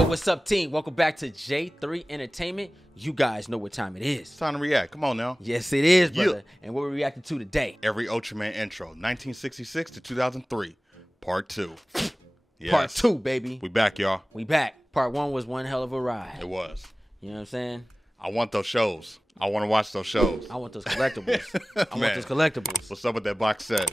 Yo, what's up, team? Welcome back to Jay-3 Entertainment. You guys know what time it is. It's time to react. Come on now. Yes, it is, Yeah. brother. And what we're reacting to today. Every Ultraman intro, 1966 to 2003, part two. Yes. Part two, baby. We back, y'all. We back. Part one was one hell of a ride. It was. You know what I'm saying? I want those shows. I want to watch those shows. I want those collectibles. I want those collectibles. What's up with that box set?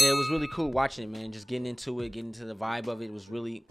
Yeah, it was really cool watching it, man. Just getting into it, getting into the vibe of it. It was really,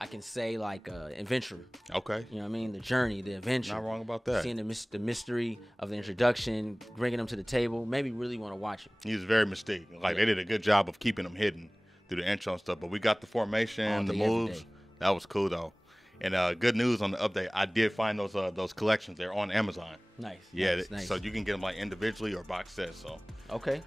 I can say, like uh, adventure. Okay. You know what I mean? The journey, the adventure. Not wrong about that. Seeing the, mys- the mystery of the introduction, bringing them to the table, made me really want to watch it. He was very mystique. Like they did a good job of keeping them hidden through the intro and stuff. But we got the formation, the moves. That was cool though. And uh, good news on the update. I did find those uh, those collections. They're on Amazon. Nice. Yeah, nice, nice. so you can get them like individually or box sets. So okay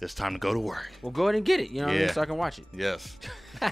it's time to go to work. Well, go ahead and get it. You know what I mean? Yeah. So I can watch it. Yes. All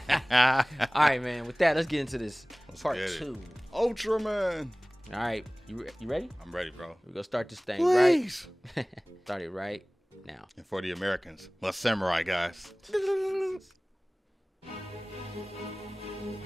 right, man. With that, let's get into this part get it. two. Ultraman. All right. You, re- you ready? I'm ready, bro. We're going to start this thing Please. right. start it right now. And for the Americans, let's samurai guys.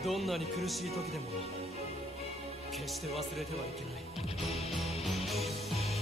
どんなに苦しい時でも決して忘れてはいけない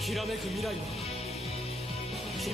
きらめく未来は Okay.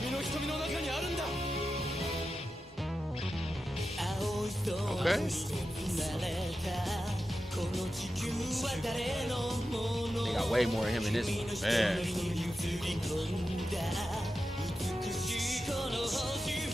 They got way more of him in this one. Man.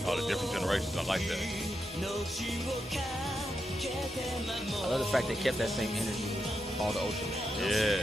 All the different generations, I like that. I love the fact they kept that same energy with all the Ultraman. Yeah.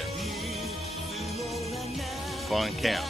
Fun camp.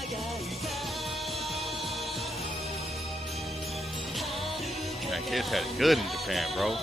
Man, kids had it good in Japan, bro.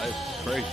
That's crazy.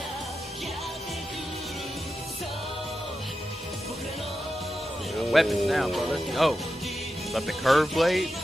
Weapons now, bro. Let's go. Is that the curve blade?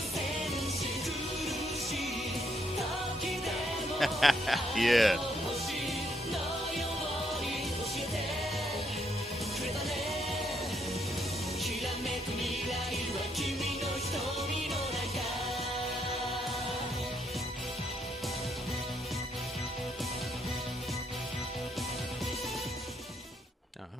yeah.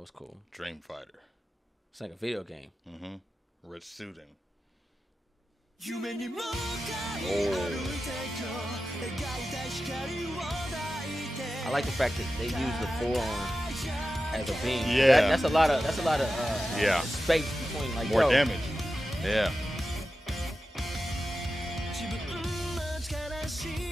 that was cool. Dream Fighter. It's like a video game. Mm-hmm. Retsuden. Oh. I like the fact that they use the forearm as a beam. Yeah. That, that's a lot of that's a lot of uh, yeah. space between like more yo. damage. Yeah.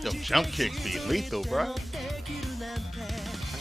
Them jump kicks be lethal, bro. I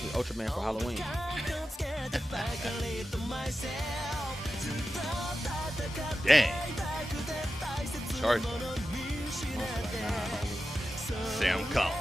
need Ultraman for Halloween. Dang. Charge. Sam Collins.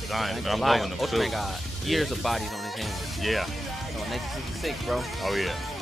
Design. I'm loving them Ultraman too. got years of bodies on his hands. Yeah. Oh, 1966, bro. Oh yeah.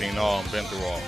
Seen all and been through all.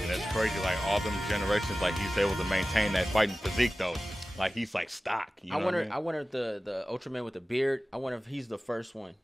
And it's crazy, like all them generations, like he's able to maintain that fighting physique though. Like he's like stock. You know I wonder. mean? I wonder if the the Ultraman with the beard. I wonder if he's the first one.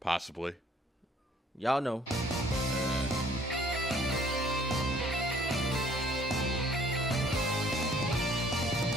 Possibly. Y'all know.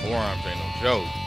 Forearms ain't no joke.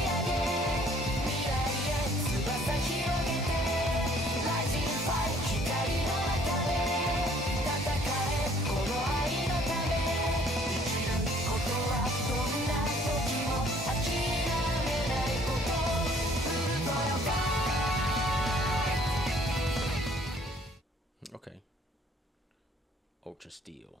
deal.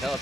Hell.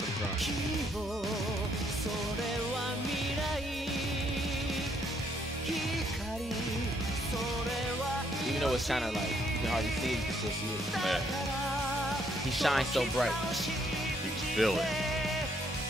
Even though it's kind of like you can hardly see it, you can still see it. Yeah. He shines so bright. You can feel it.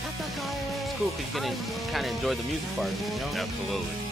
It's cool because you can kind of enjoy the music part, you know? Absolutely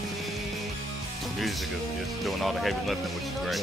music is, doing all the heavy lifting, which is great.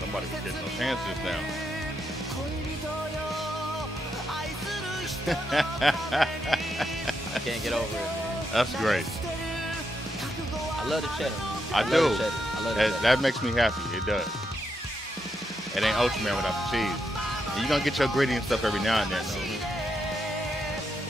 Somebody getting those hands just now. I can't get over it, man. That's great. I love the cheddar. I, I do. Cheddar. I that, cheddar. that makes me happy. It does. It ain't Ultraman without the cheese. You're going to get your gritty and stuff every now and then, though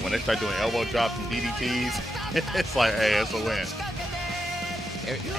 when they start doing elbow drops and DDTs, it's like, hey, it's a win.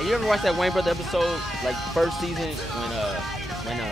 You ever watch that Wayans Brother episode, like first season when uh when uh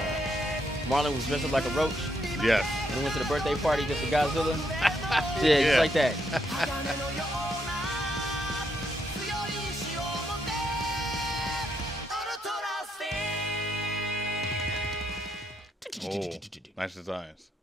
Marlon was dressed up like a roach? Yes. And went to the birthday party just for Godzilla. yeah, yeah, just like that. oh, nice designs.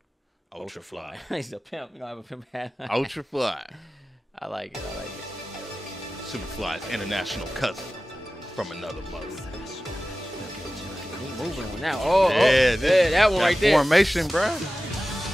Ultra fly. He's a pimp. You don't have a pimp hat. Ultra fly. I like it. I like it. Superfly's international cousin from another mother. He moving on now. Oh, oh, Yeah, yeah, that one right there. Formation, bro.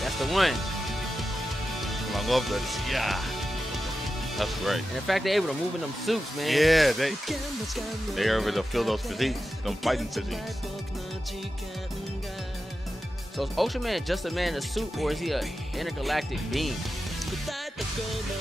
That's the one. I love that. Yeah. That's great. And the fact they're able to move in them suits, man. Yeah, they they are able to feel those physiques, them fighting physiques. So is Ultraman just a man in a suit, or is he a intergalactic being?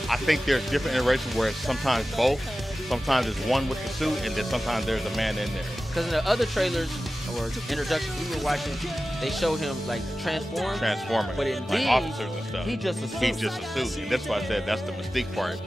I think there's different iterations where it's sometimes both. Sometimes it's one with the suit, and then sometimes there's a man in there. Because in the other trailers or introductions we were watching, they showed him like transform. Transforming, But in like these, officers and stuff. he just a suit. He's just a suit, and that's why I said that's the mystique part.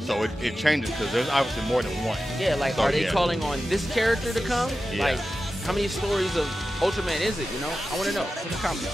So it, it changes because there's obviously more than one. Yeah, like So, are they yeah. calling on this character to come? Yeah. Like, how many stories of Ultraman is it? You know, I want to know. In the comments.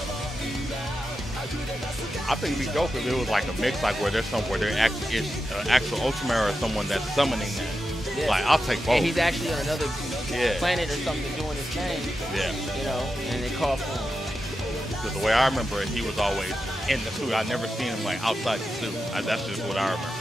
I think it'd be dope if it was like a mix, like where there's some where there actually is an actual Ultraman or someone that's summoning that. Yeah. Like I'll take both. And he's actually on another Yeah. planet or something doing his thing. yeah. You know, and they call for him. Because the way I remember it, he was always in the suit. I never seen him like outside the suit. I, that's just what I remember.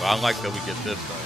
But I like that we get this though.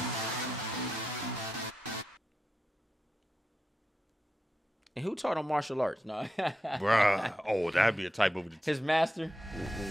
And who taught him martial arts? No. Bruh. Oh, that'd be a type of His master.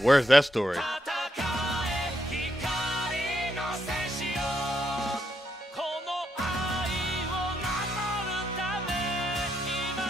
Where's that story?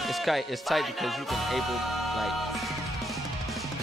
It's tight. It's tight because you can able like.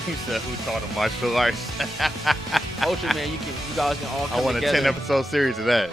He said, "Who taught him martial arts?" Ultra man, you can. You guys can all. I want together. a ten episode series of that.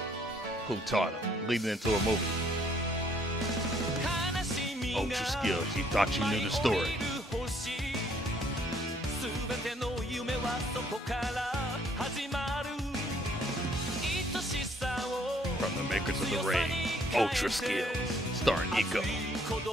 Who taught him? Leading into a movie ultra skilled. She thought you knew the story. From the makers of the rain, ultra skilled, starring Nico.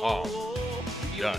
All done.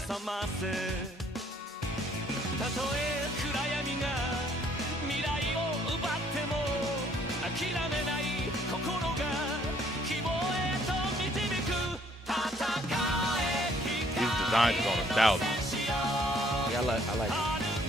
Don on a thousand. Yeah, I like. I like. It.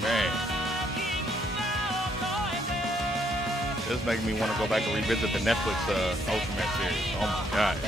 Man, this is making me want to go back and revisit the Netflix uh, Ultimate series. Oh my god,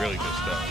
really good stuff.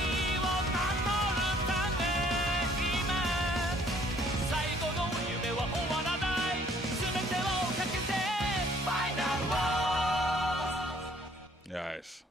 Nice.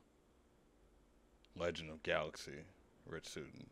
Legend of Galaxy. Retsuden.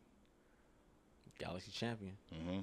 Galaxy champion. hmm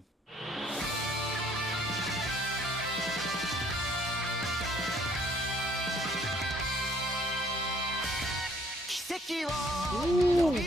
Ooh.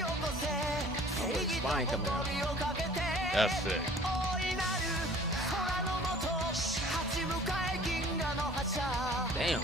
Spine coming out. That's sick. Damn.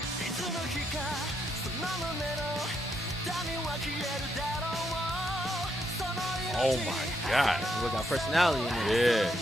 Oh my god. We got personality in there. Yeah.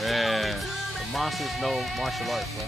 Man, The monsters know martial arts, bro.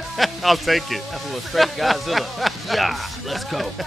I'll take it. That's a little straight Godzilla. yeah, let's go.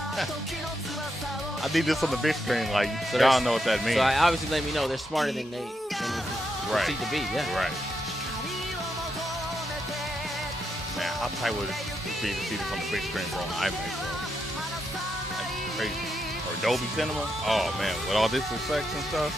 I need this on the big screen. Like So y'all know what that means. So I obviously let me know they're smarter than they, than they Right. seem to be. Yeah. Right. Man, how tight would it be to see this on the big screen, bro? on IMAX, bro. Crazy. Or Dolby Cinema. Oh man, with all this effects and stuff,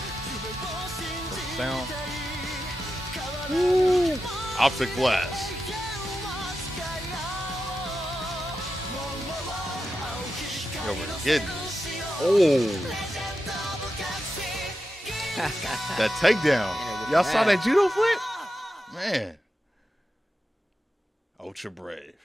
sound. Woo. Optic glass. Yo, we're getting. Oh. that takedown. Y'all saw that judo flip? Man. Ultra Brave.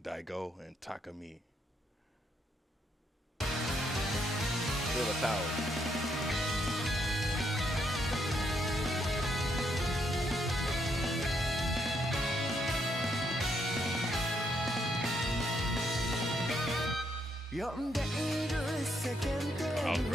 Daigo and Takami.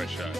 Shot.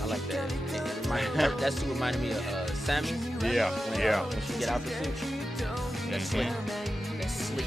I like that. It, it remind, that, that suit reminded me of uh, Samus. Yeah, When, yeah. when she get out the suit. That's mm-hmm. slick. That's slick.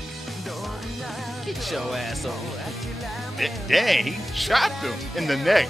Get your ass on. D- Dang, he shot him in the neck.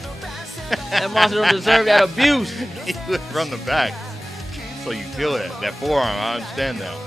That monster don't deserve that abuse. from the back. So you feel it. That forearm, I understand now.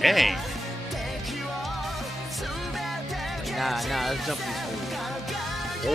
Dang. Nah, nah, let's jump these fools. Oh.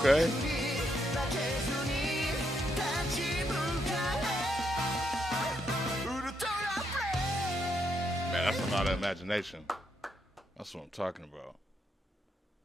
Okay. Man, that's a lot of imagination. That's what I'm talking about.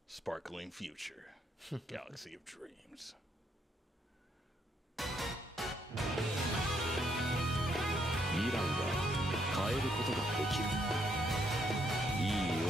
Sparkling future. Galaxy of dreams. Miranda. 変えることができるいいよ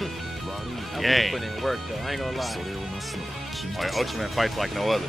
うにも悪い I'm Dang. putting in work though. I ain't gonna そ lie. れをなすのは君 Oh, た yeah, ち Ultraman fights like no other.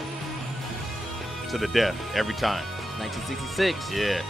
To the death, every time. 1966. Yeah.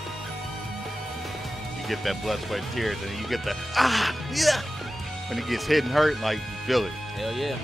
You get that blood, sweat, and tears, and you get the ah, yeah. When it gets hit and hurt, like you feel it. Hell yeah.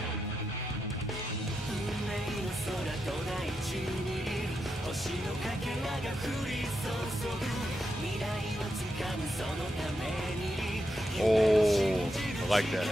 Oh, I like that.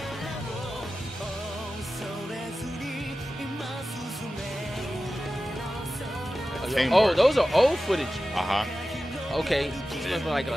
Oh, Teamwork. those are old footage. Uh huh. Okay, it's must like a,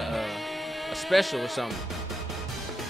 a, a special or something.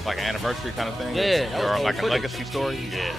Like an anniversary kind of thing. Yeah, that was Or old like a footage. legacy story. Yeah.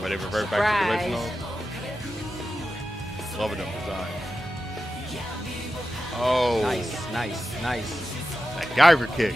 Where they revert back to the original. Love them design. Oh, Nice, nice, nice. that Guyver kick.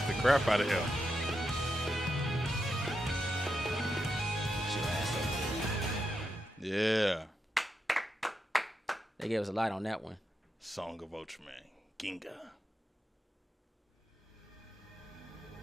He the crap out of him. Get your ass over there. Yeah. They gave us a lot on that one. Song of Ultraman. Ginga.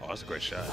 Oh, that's a great shot.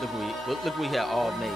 Look what we look, look what we had all made.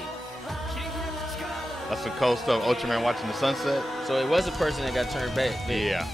That's the cool stuff. Ultraman watching the sunset. So it was a person that got turned back. Yeah.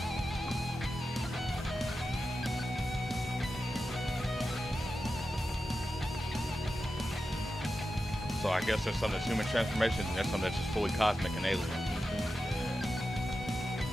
So I guess there's something that's human transformation, and there's something that's just fully cosmic and alien.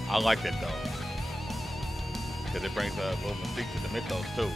I like that though, because it brings a little mystique to the mythos too.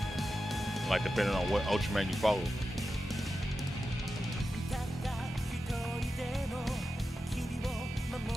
Like depending on what Ultraman you follow.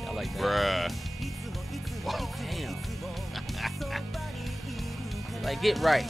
I like that. Bruh. Damn. like get right.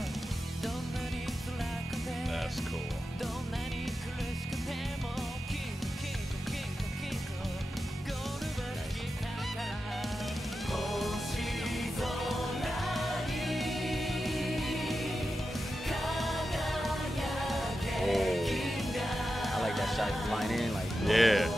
In like. Yeah.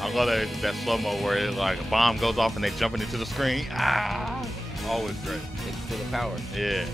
I love that, that slow mo where it, like a bomb goes off and they jumping into the screen. Ah, always great. They can feel the power. Yeah,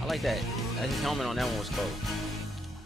I like that. That his helmet on that one was cool.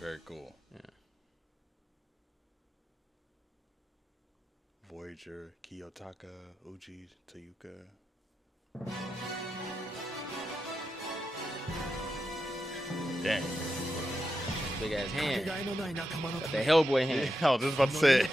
very cool. Yeah. Voyager, Kiyotaka, Uji, Tayuka. Dang. Big ass hand. Got that Hellboy hand. Yeah, I was just about to say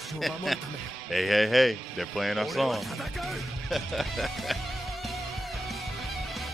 hey, hey, hey. They're playing our song.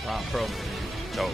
Ron Pro. dope. Oh.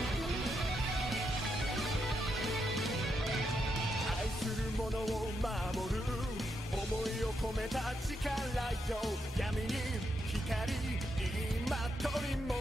取り戻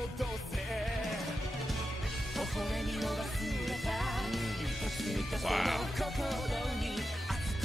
せ微笑みを忘れた愛しみたその Wow. 心に熱く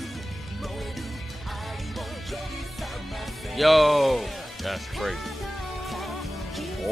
燃える愛を呼び覚ませ Yo. That's crazy. Oh.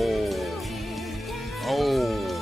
Oh.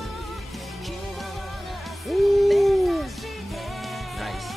Nice.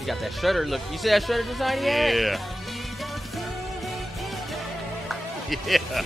He got that shredder look. You see that shredder design he had? Yeah. Yeah.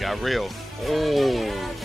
Got real. Oh.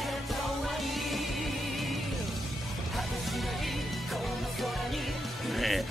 Man.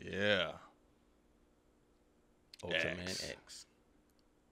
Yeah. Ultraman X. X.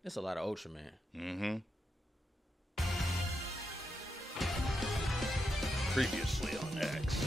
There's a lot of Ultraman. Mm-hmm. Previously on X.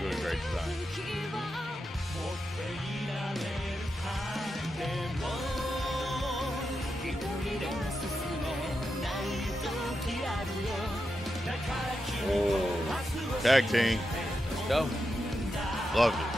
Really great design. Oh. Tag team. Let's go. Love it.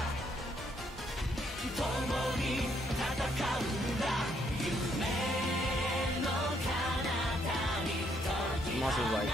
Monster's like,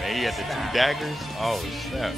Man, he had the two daggers. Oh, snap.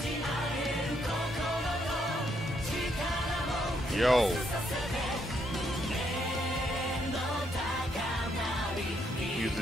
Yo.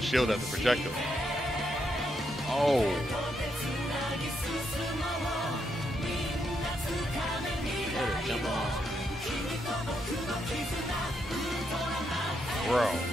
The shield as a projectile. Oh. Bro.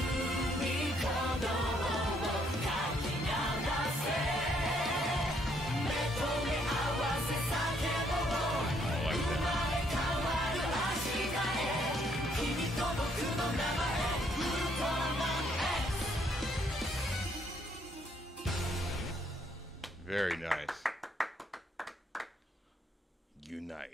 Very nice.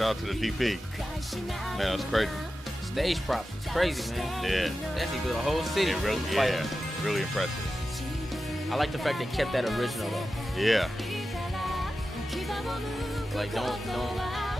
Shout out to the DP. Man, that's crazy. Stage props. It's crazy, man. Yeah. That's built a whole city. It really, yeah, really impressive. I like the fact they kept that original though. Yeah, Like don't don't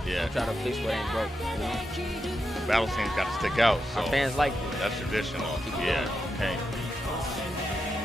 yeah. don't try to fix what ain't broke. You know? The battle scenes got to stick out. So Our fans like this. that's traditional. Yeah. Okay.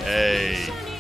Hey.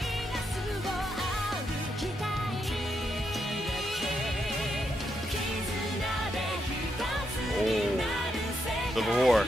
Oh. Civil War.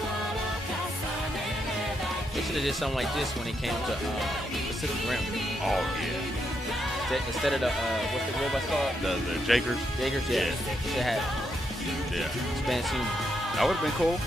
They should have did something like this when it came to uh, Pacific Rim. Oh yeah. Instead, of the uh, what's the robots called? The the Jakers. Jaegers. Yeah. Yeah. Should have Yeah. scene. That would have been cool.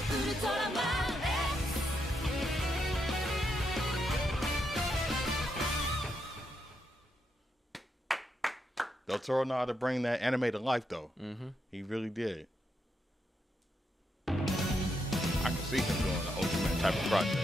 Del Toro know how to bring that anime to life, though. Mm-hmm. He really did. I can see him doing an Ultraman type of project.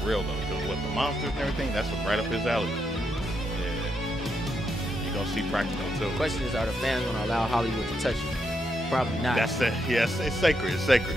For real, though. Because with the monsters and everything, that's right up his alley. Yeah. You're going to see practical, too. Question is, are the fans gonna allow Hollywood to touch it? Probably not. That's it. Yes, it's sacred. It's sacred.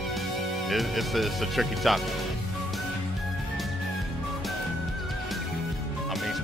It, it's, a, it's a tricky topic.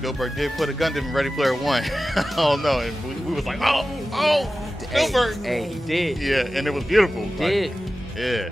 Spielberg did put a gun to Ready Player One. oh no, and we, we, was like, oh, oh, Spielberg. Hey, hey, he did. Yeah, and it was beautiful. He like, did. Yeah.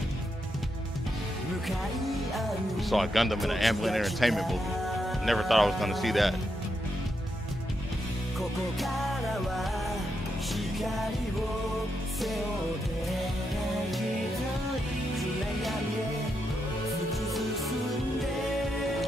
We saw a Gundam in an Amblin Entertainment movie. Never thought I was gonna see that.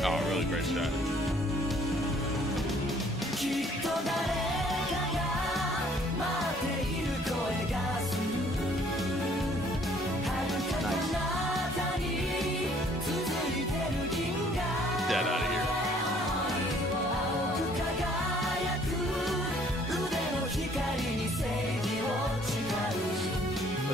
Oh, really great shot.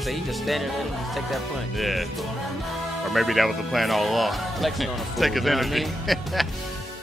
So he just standing there and just take that punch. Yeah. Or maybe that was the plan all along. Flexing on a fool. take his energy. I mean?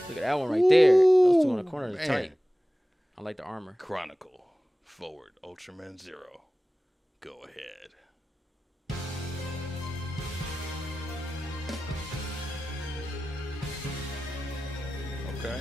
Look at that one right there. Those two on the corner are tight. I like the armor. Chronicle. Forward. Ultraman Zero. Go ahead. Okay.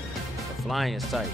The flying is tight.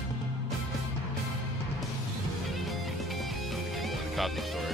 The Cosmo story.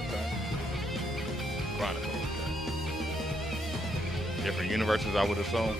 Okay. Chronicle. Okay. Different universes, I would assume.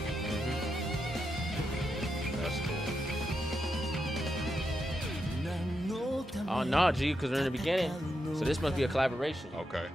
Oh no, G, because we're in the beginning. So this must be a collaboration. Okay.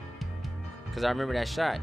Because I remember that shot.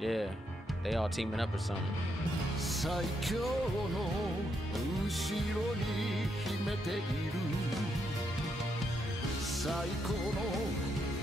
Yeah, they all teaming up or something.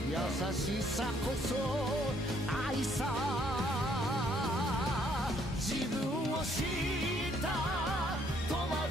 Yeah.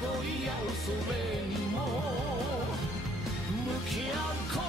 強の後ろに秘めている最高の優しさこそ愛さ自分を知った戸惑いや恐れにも向き合うこ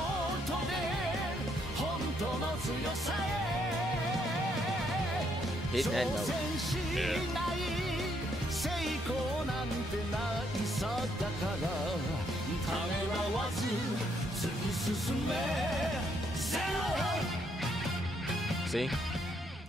とで本当の強さへ Hitting that note. Yeah. 成功なんてないさだからためらわず突き進め See?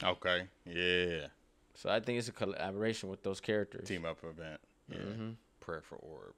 Okay. Yeah. So I think it's a collaboration with those characters. Team up event. Yeah. Mhm. Prayer for Orb.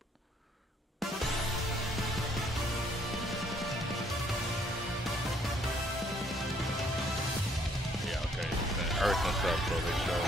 Yeah, okay. And Earth and stuff, so they show.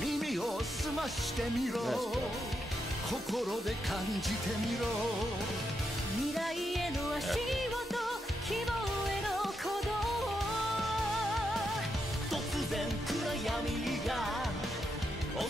"耳を澄ましてみろ Let's go. 心で感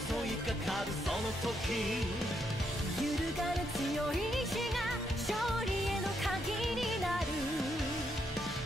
襲いかかるその時揺るがぬ強い意志が勝利への鍵になる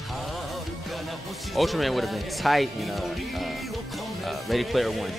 遥かな星 Ultraman would have been tight in uh, uh, uh, Ready Player One.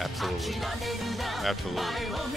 Absolutely. Absolutely.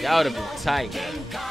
That would have been tight.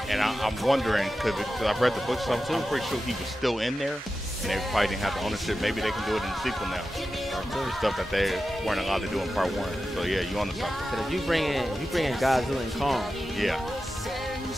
And I, I'm wondering, because I've read the book, so I'm, I'm pretty sure he was still in there. And they probably didn't have the ownership. Maybe they can do it in the sequel now. The stuff that they weren't allowed to do in part one. So yeah, you onto something. Because if you bring in, if you bring in Godzilla and Kong, Yeah.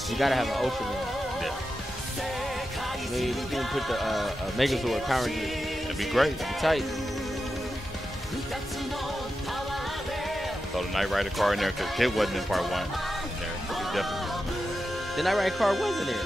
you gotta have an Ultraman. Yeah. Maybe you can put the uh, uh, Megazord Power Grid. It'd be great. Be tight. Throw the Knight Rider car in there because KITT wasn't in part one. In there. He definitely. The Knight Rider car was in there.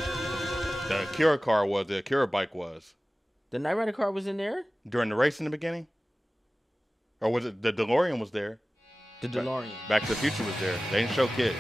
The Cure car was, the Cure bike was. The Knight Rider car was in there. During the race in the beginning? Or was it the DeLorean was there? The DeLorean. Back to the Future was there. They didn't show KITT.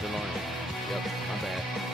The DeLorean. Yep. My bad.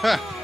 さ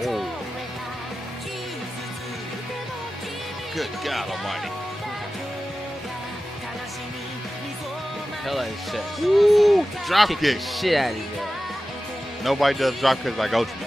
Oh. Good God Almighty. Hell that shit. Woo! Drop kick. kick. Shit out of here. Nobody does drop kicks like Ultraman.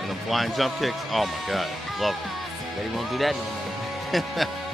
And the flying jump kicks. Oh my God. Love it. Bet he won't do that no more.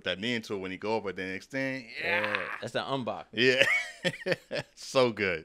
put that knee into it when he go over, then extend. Yeah, Yeah, that's the unbox. yeah, so good.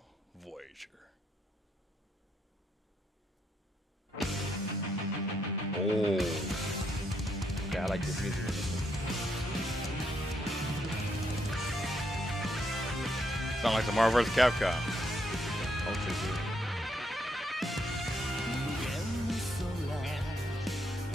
Oh, Okay, I like this music. sound like the Marvel vs. Capcom.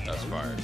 That's fire.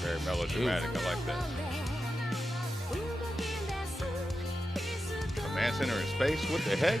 Very melodramatic. I like that. Command Center in space? What the heck?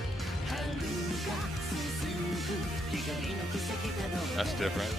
That's different.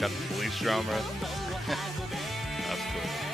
Got the police drama. That's cool.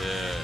Yeah,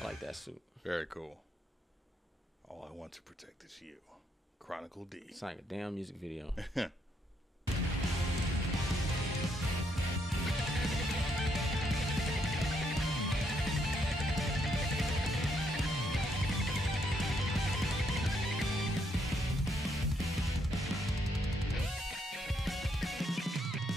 I like that suit. very cool. All I want to protect is you. Chronicle D. It's like a damn music video.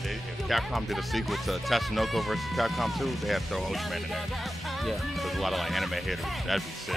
Man, they, if Capcom did a sequel to Tatsunoko versus Capcom 2, they had to throw Ultraman in there. Yeah. There's a lot of like anime hitters. That'd be sick.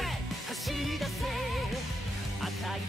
走り出せ赤い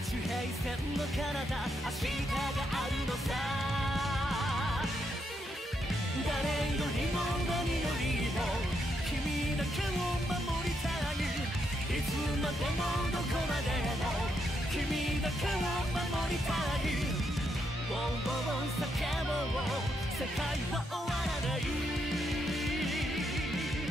誰よ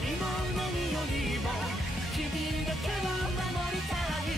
りも何よりも君だけを守りたい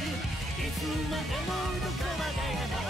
いつまでもどこまでも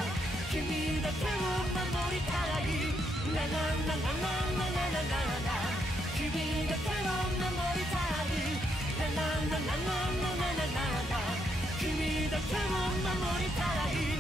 君だけを守りたいラララララララララ君だけを守りたいララララララララ君だけを守りたい。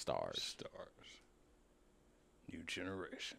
Stars. Stars. New generation.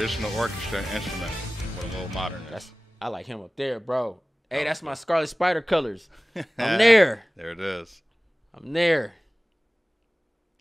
Traditional orchestra instrument with a little modernist. That's I like him up there, bro. Hey, oh. that's my Scarlet Spider colors. I'm there. There it is. I'm there.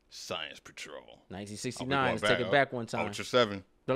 Science Patrol. 1969. Let's take it back one time. Ultra 7. Here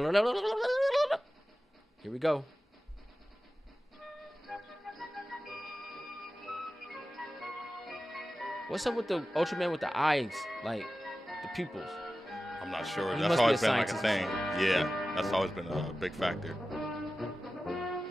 we go. What's up with the Ultraman with the eyes, like the pupils? I'm not sure. He That's be always a been like a thing. Yeah, that's always been a big factor.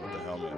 With the helmet.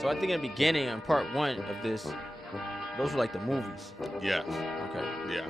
So I think in the beginning, in part one of this, those were like the movies. Yes. Okay. Yeah.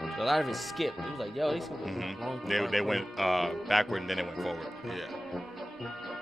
So a lot of it skipped. It was like, yo, these people hmm long- They, long- they went uh, backward and then they went forward. Yeah.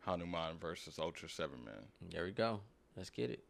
Hanuman versus Ultra 7, man. There we go. Let's get it.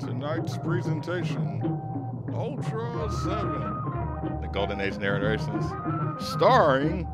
Tonight's presentation Ultra 7. The Golden Age narrations Starring.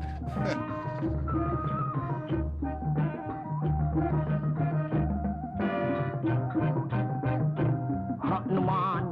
หนุมาน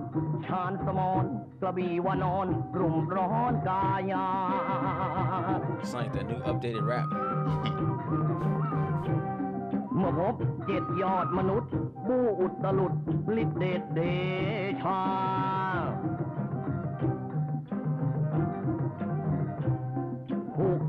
ชาญสมรกระบี่วานอน กลุ่มร้อนกายา It's like that new updated rap. เมื่อพบเจ็ดยอดมนุษย์ ผู้อุตลุดฤทธิเดชเดชา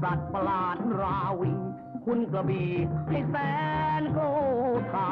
สัตว์ประหลาดราวีคุณกระบี่ให้แสนโกธา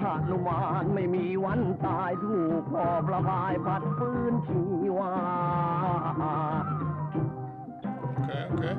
หานุมานไม่มีวันตายถูกพ่อประพายพัดฟื้นชีวา Okay, okay.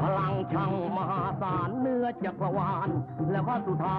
พลังช่างมหาศาลเหนื้อจักรวาลและพระสุธา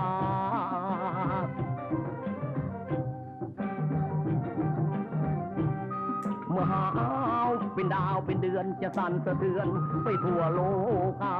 เมื่อหาวเป็นดาวเป็นเดือนจะสั่นสะเทือนไปทั่วโลกา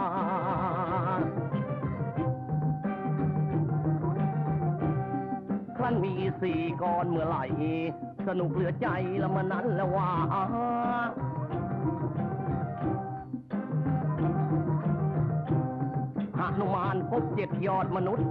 ครั้นมีสี่กรเมื่อไหร่สนุกเหลือใจละมันนั้นล้วว่าหนุมานพบเจ็ดยอดมนุษย์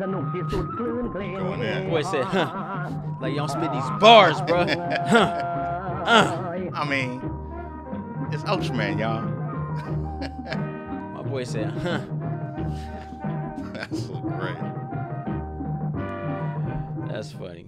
สนุกที่สุดคลื่นเพลง Go in there. Boy said, huh. Like, y'all spit these bars, bro. Uh, I mean, it's Ultraman, y'all. My boy said, huh. That's so great. That's funny.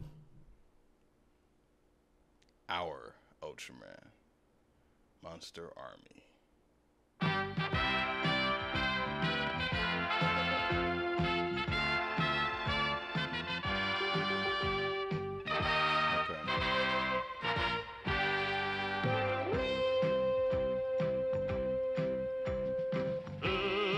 Our Ultraman. Monster Army.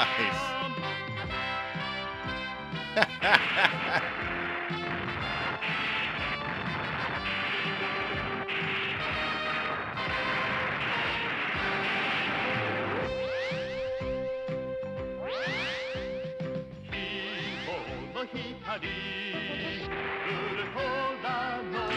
Nice.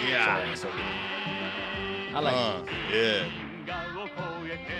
Yeah. I like Uh, it.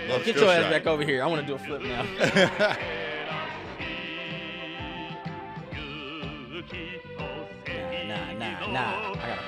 yeah. Get your ass back over here. I want to do a flip now.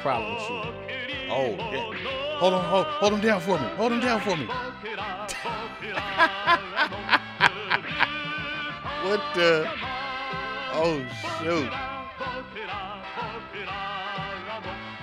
problem with you. Oh, yeah. Hold on, hold, hold him down for me. Hold him down for me. what the? Oh, shoot.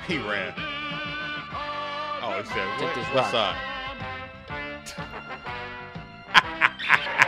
He ran. Oh, he said, Take what, this what side?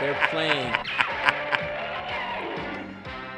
They're playing.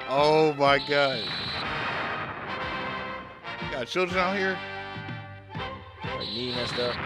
Oh, my God. Got children out here? Her knee messed up.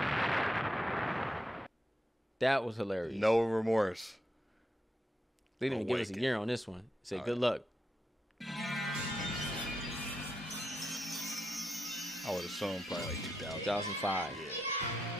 That was hilarious. No remorse. They didn't give us a year on this one. Say good luck. I would assume probably like 2000. 2005. Yeah.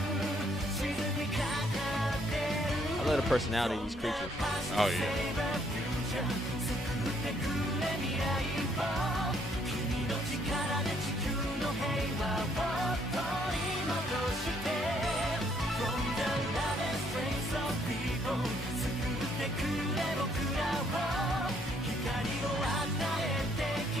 てくれ僕らを光を与えて君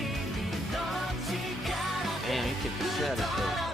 の力 Damn, he kicked the shit out of his face.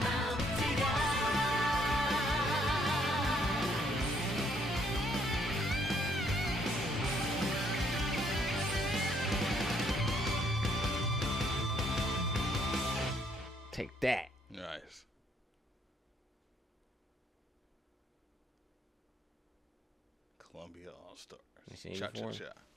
1984. Cha -cha -cha.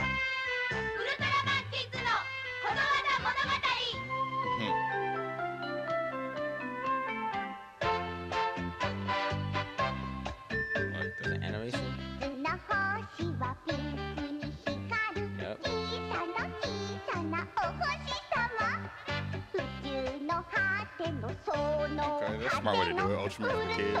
Okay, that's my way to do it. Ultraman for kids.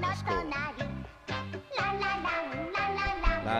Let's go.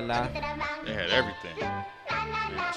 That's cool. La la. They had everything. I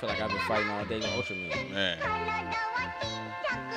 feel like I've been fighting all day with Ultraman. Man.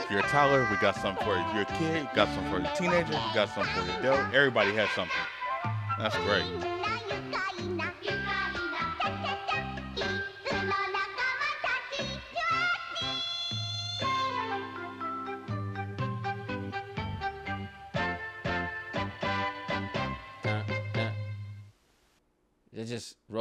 If you're a toddler, we got something for you. If you're a kid, we got something for the teenager, we got something for the adult. Everybody has something. That's great.「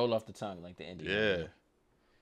roll off the tongue like the Indian. Yeah.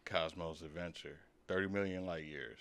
Cosmos Adventure. 30 million light years.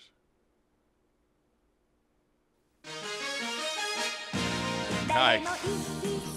Nice. Oh,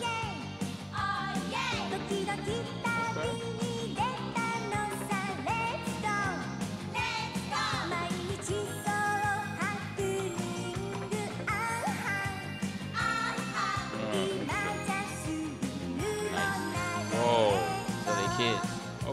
Whoa. Oh,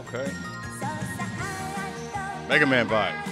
Okay. Mega Man vibe.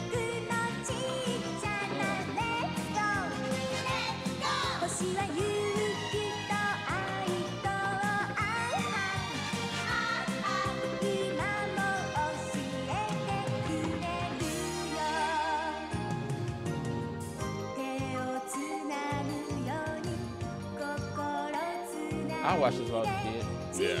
I watched this when I was a kid. Yeah.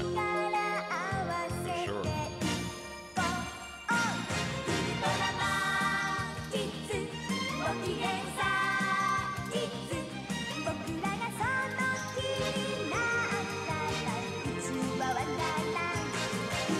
For sure.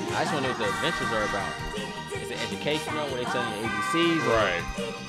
I just want to know what the adventures are about. Is it educational, where they telling you ABCs? Right.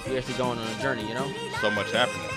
We actually going on a journey, you know? So much happening.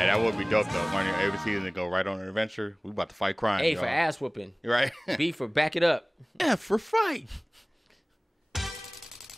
Hey, that would be dope though. Learning ABCs and then go right on an adventure. We about to fight crime. A y'all. for ass whooping. Right? B for back it up. F for fight. C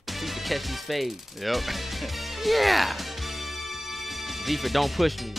for catch these fades. Yep. yeah. D for don't push me.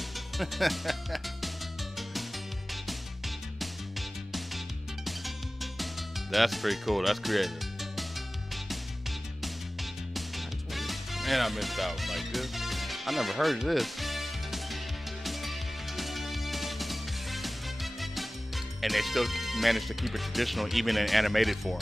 That's pretty cool. That's creative. Man, I missed out. Like this. I never heard of this. And they still managed to keep it traditional even in animated form.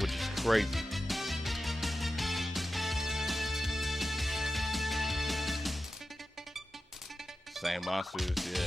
Which is crazy. Same monsters, yeah.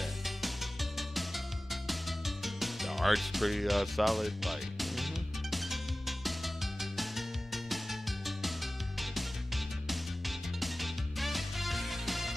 The art's pretty uh, solid. Like,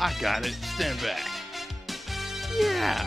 I got it. Stand back. Yeah.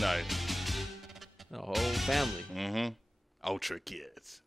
Nice. The whole family. Mm-hmm. Ultra Kids.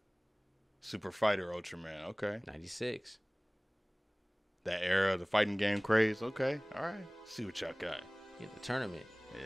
Super Fighter Ultraman. Okay. 96. That era of the fighting game craze. Okay. All right. See what y'all got. Get the tournament. Yeah.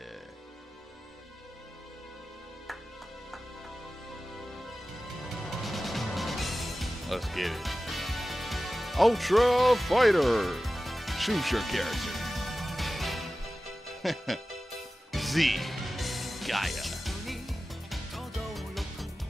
Let's get it. Ultra Fighter. Choose your character. Z. Gaia.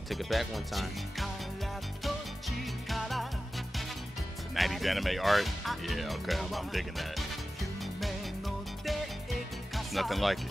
Took it back one time. The 90s anime art. Yeah, okay. I'm, I'm digging that. Nothing like it.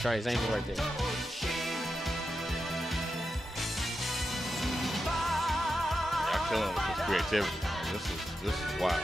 Charlie's Angel right there. Y'all killing with this creativity. Man. This is this is wild.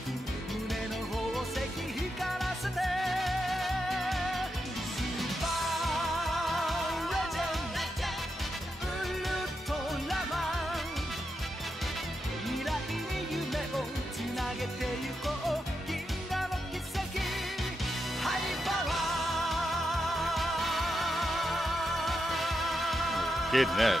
ー Getting that.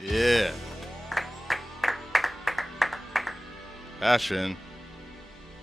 yeah. Passion.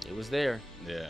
It was there. Yeah.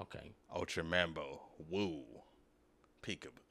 Okay. Ultra Mambo. Woo. Peekaboo.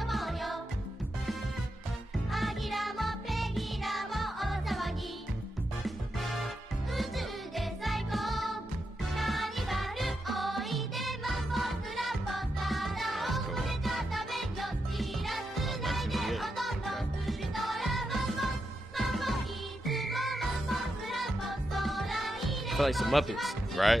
Like some Muppets. Right?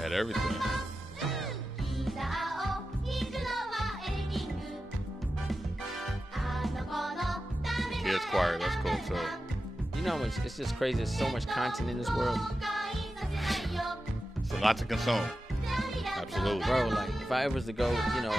Had everything. Kids choir, that's cool too. You know, it's, it's just crazy. There's so much content in this world. It's a lot to consume. Absolutely. Bro, like, if I ever was to go, you know,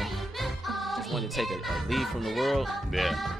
just wanted to take a, a leave from the world, Yeah.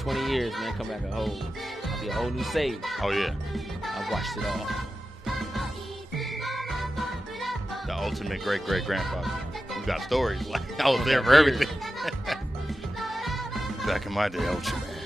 20 years, man, come back a whole, I'll be a whole new sage. Oh yeah. I've watched it all. The ultimate great great grandfather. We got stories. Like I was oh, there for everything. Back in my day, Ultraman.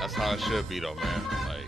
That's how it should be, though, man. Like,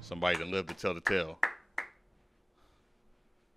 somebody to live to tell the tale.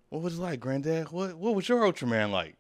What was it like, Granddad? What What was your Ultraman like?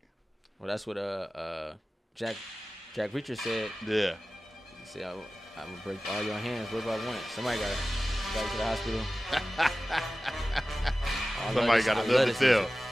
Well, that's what uh uh Jack Jack Reacher said. Yeah. He said, I, I'm gonna break all your hands. What I want? Somebody got to go to the hospital. Somebody got to I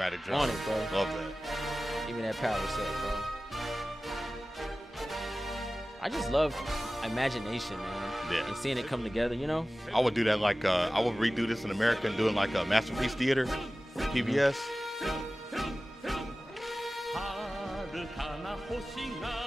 dramatic On drums. it, bro. Love that. Give me that power set, bro. I just love imagination, man. Yeah. And seeing it come together, you know? I would do that like uh, I would redo this in America and do it like a masterpiece theater, PBS.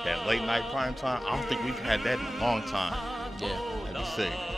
That late night prime time. I don't think we've had that in a long time. Yeah. Let me see.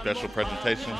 Special presentation.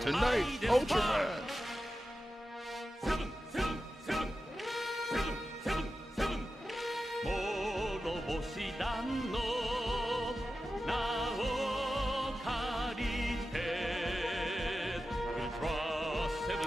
Tonight, Ultraman.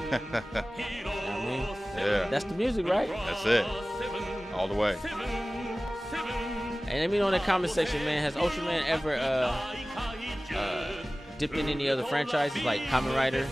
I mean, Yeah, that's the music, right? that's it. All the way. And let me know in the comment section, man. Has Ultraman ever uh, uh, dipped in any other franchises like Kamen Rider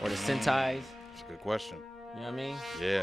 or the Sentais? That's a good question. You know what I mean? Yeah.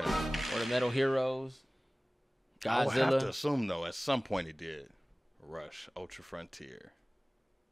Or the Metal Heroes? I would have to assume though, at some point it did. Rush, Ultra Frontier.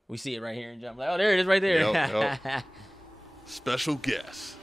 We see it right here in jump. Like, oh, there it is, right there. Yup, Special guest.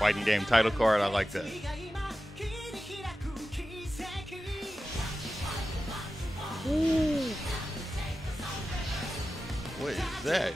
Fighting game title card, I like that. What is that?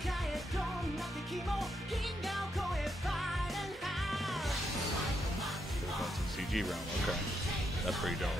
CG round. Okay, that's pretty dope.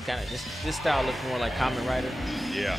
It's kind of this this style looks more like Kamen Rider. Yeah.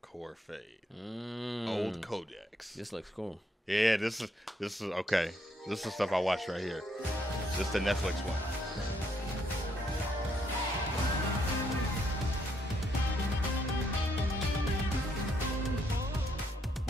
Core fade. Mm, Old Codex. This looks cool. Yeah, this is this is okay. This is the stuff I watched right here. This is the Netflix one.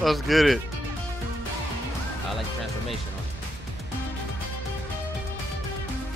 Let's get it. I like transformation.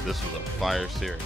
This was a fire series.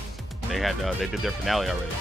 They had uh, they did their finale already.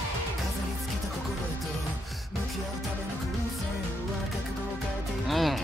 Mm,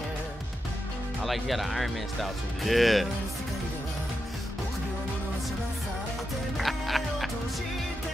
I like you got an Iron Man style too. yeah.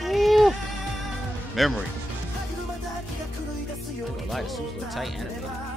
Woo. Memory. A lot of suits look tight animated.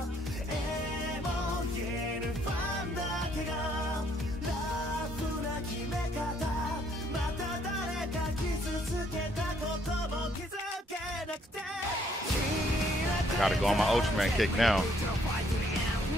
Gotta go on my Ultraman kick now.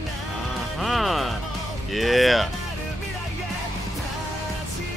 Uh huh. Yeah.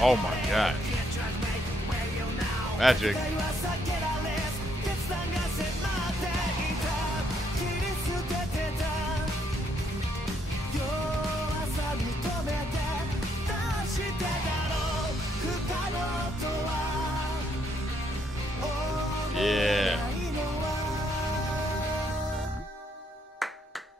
Oh my god. Magic.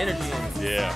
In it. Yeah.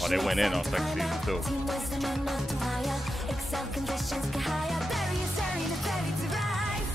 Oh, they went in on second season too. Team wisdom and multiplier. Excel conditions get higher. Barriers staring and ready to rise.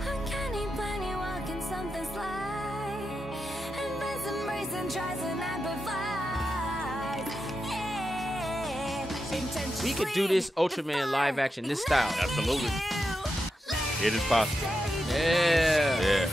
Uncanny planning, walking something sly. Embrace, embrace, and tries and amplifies. Yeah. We could do this Ultraman live action, this style. Absolutely. It is possible. Yeah. Yeah.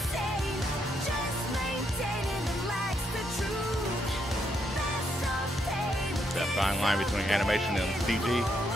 That fine line between animation and CG.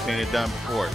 We've seen it done before.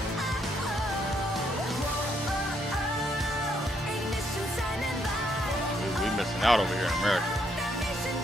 We, we missing out over here in America.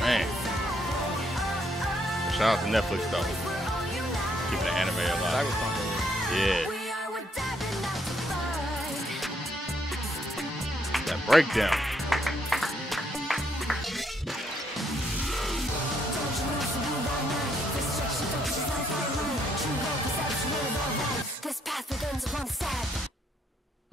Man. Shout out to Netflix though. Keeping the anime alive. Yeah. That breakdown.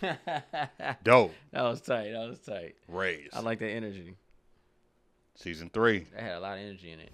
Dope. That was tight. That was tight. Raise. I like the energy. Season three. That had a lot of energy in it.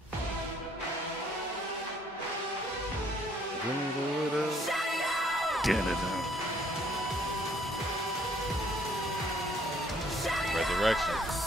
Resurrection.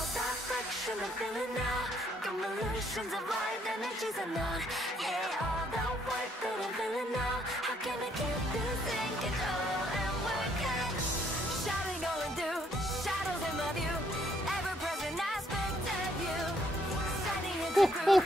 Whoa.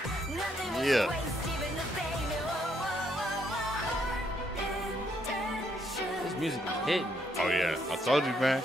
This music is hitting. Oh yeah. I told you, man.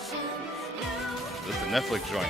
This is the Netflix joint.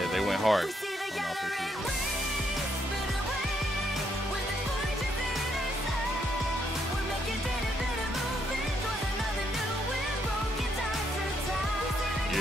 Yeah, they went hard on all three seasons.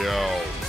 Yo.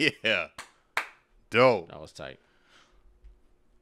Yeah. Dope. That was tight.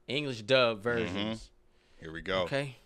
English dub versions. Mm-hmm. Here we go. Okay.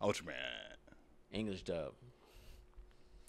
Ultraman. English dub.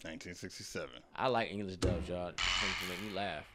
1967. I like English dubs, y'all. To make me laugh.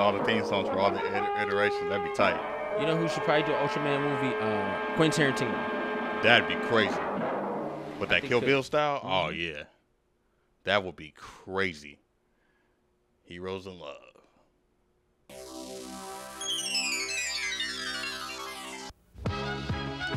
All the theme songs for all the iterations. That'd be tight. You know who should probably do an Ultraman movie? Uh, Quentin Tarantino. That'd be crazy. With that Kill. Bill style, oh yeah, that would be crazy. Heroes in Love.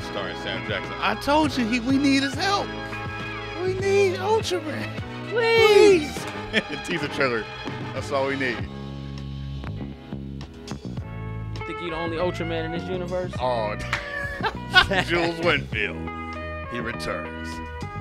Starring Sam Jackson. I told you he, we need his help. We need Ultraman. Please. Teaser trailer. That's all we need. You the only Ultraman in this universe? Oh, Jules Winnfield. he returns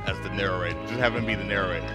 as the narrator. Just have him be the narrator.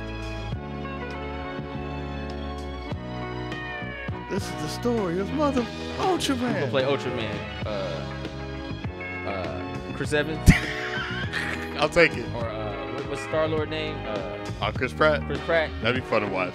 This is the story of Mother We'll Ultraman. play Ultraman. Uh, uh, Chris Evans I'll take it. or uh, what, what's Star Lord name? Uh, Oh, Chris Pratt. Chris Pratt. That'd be fun to watch.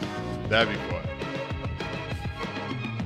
That'd be fun.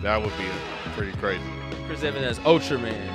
That would be pretty crazy. Chris Evans as Ultraman.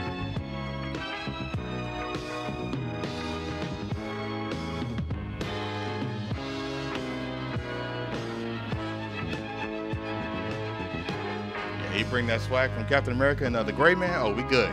Yeah, he bring that swag from Captain America and uh, the Gray Man. Oh, we good.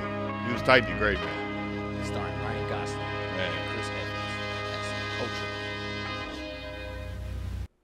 He was tight, the Gray Man. starring Ryan Gosling Man. and Chris Evans as Ultraman.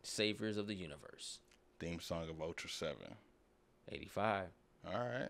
Saviors of the Universe. Theme song of Ultra Seven. 85. All right.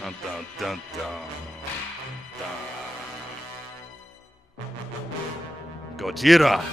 Dun dun dun dun. dun. Gojira.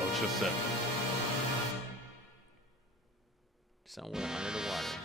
Ultra Seven. Somewhere under the water.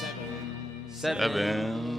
Seven. Seven. Seven.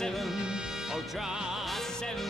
Heroes. Seven. Oh, Ultra seven.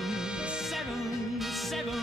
Seven. Seven.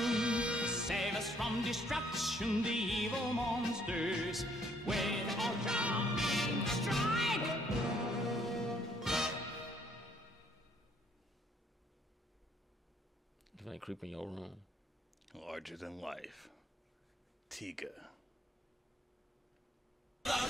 Save us from destruction, the evil monsters. With Ultra beam strike. You like creep in your room. Larger than life. Tiga. Oh.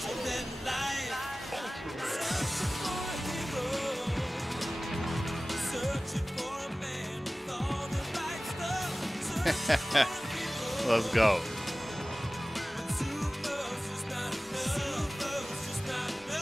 Let's go.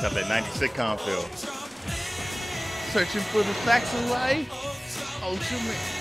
Got that 90s sitcom feel. Searching for the facts of life. Oh, Ultraman.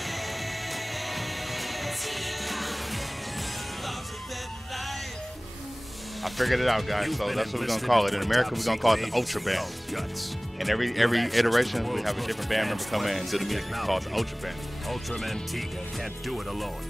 I figured it out, guys. So that's what we're gonna call it. In America, we're gonna call it the Ultra Band. Guts. And every every iteration, we have a different band member come in and do the music. Called the Ultra Band. Ultraman Tiga can't do it alone.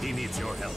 He needs your help.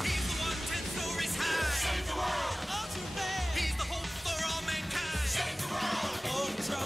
He's the one who can throw his high. Save the world, Ultraman. He's the hope for all mankind. Save the world, Ultra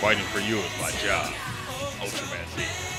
Fighting for you is my job. Ultraman Tiga.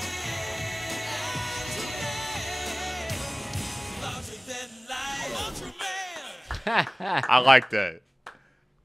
I like that.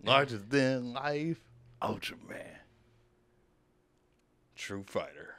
Larger than life, Ultraman. True fighter.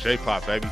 J-pop, baby.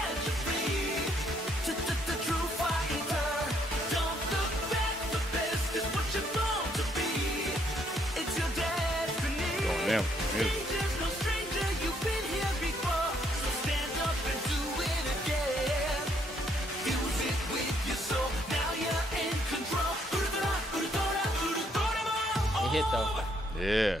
Yeah.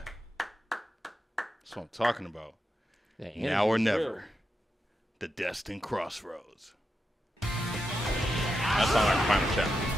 That's what I'm talking about. Now or never. real. The Destined Crossroads. That sounds like a final chapter.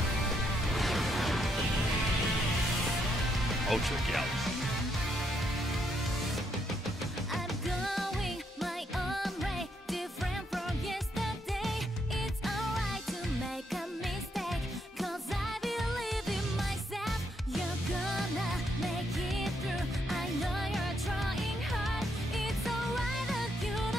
Ultra Galaxy.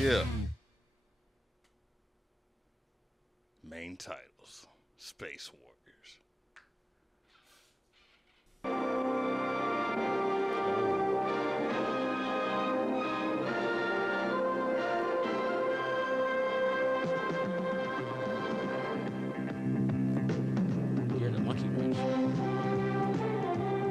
Yeah. Main titles Space Warriors.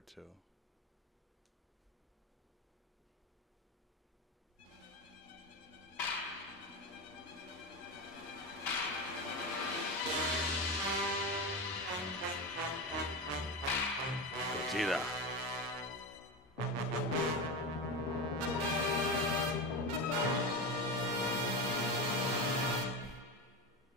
7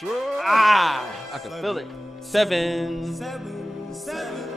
Sure. Ah, I can seven. feel it. Seven. Seven. Seven.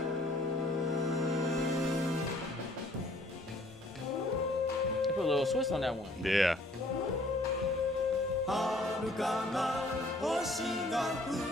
They put a little Swiss on that one. Yeah.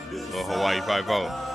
Little Hawaii 5 -0.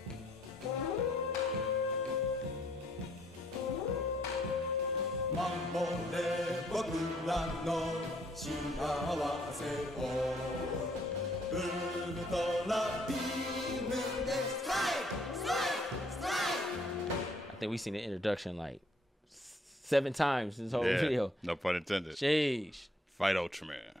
Seen the introduction like seven times this whole Yeah. video. No pun intended. Jeez. Fight Ultraman.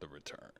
The Return.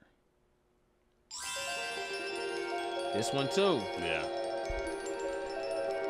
This one too. Yeah.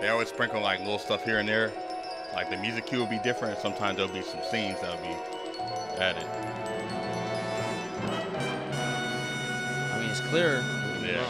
They always sprinkle like little stuff here and there. Like the music cue will be different. Sometimes there'll be some scenes that'll be added. I mean, it's clear. Yeah.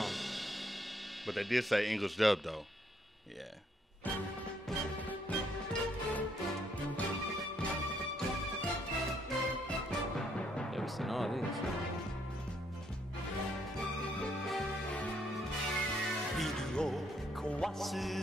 But they did say English dub though. Yeah,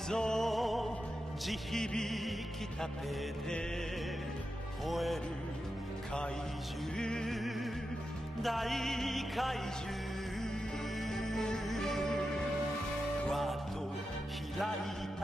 ぞ地響き立てて吠える怪獣大怪獣。わっと開いた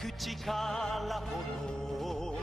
口から炎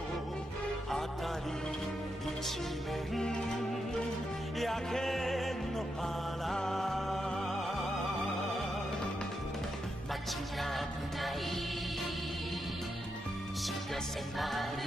辺り一面焼けちじゃ危ない。死が迫る。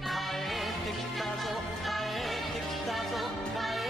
帰ってきたぞ。帰ってきたぞ。帰ってきたぞ。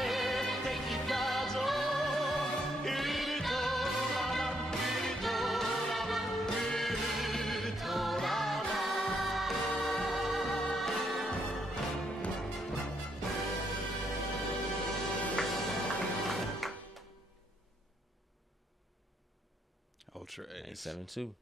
Ultra Ace. 97 too.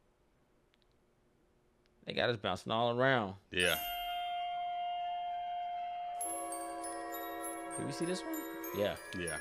They got us bouncing all around. Yeah. Did we see this one? Yeah. Yeah.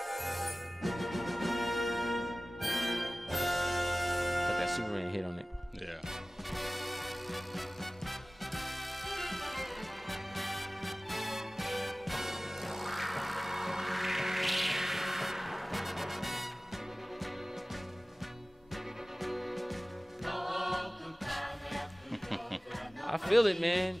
Feel it, man.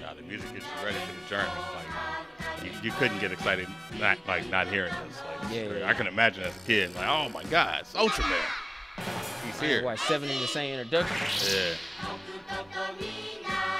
Yeah, the music gets you ready for the journey. Like you, you couldn't get excited not like not hearing this. Like Yeah, yeah, I can imagine as a kid, like, oh my God, it's Ultraman. He's here. Why seven in the same introduction? Yeah.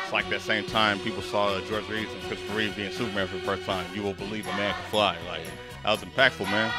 It's like that same time people saw George Reeves and Christopher Reeve being Superman for the first time. You will believe a man can fly. Like that was impactful, man.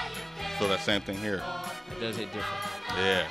So that same thing here. It does hit different. Yeah.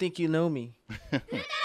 Think you know me?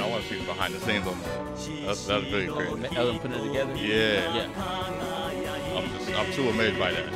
I want to see behind the scenes on that. That's, that's really crazy. Ellen putting it together? Yeah. Yeah. I'm, just, I'm too amazed by that.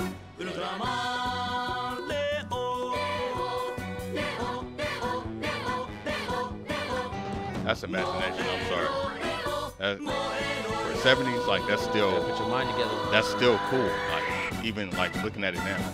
That's imagination. I'm sorry. That, for 70s, like that's still. Put your mind together. That's still cool. Like even like looking at it now.